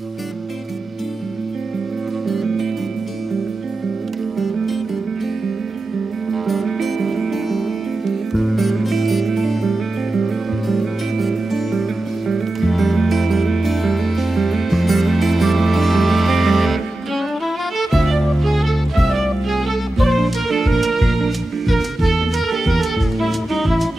Música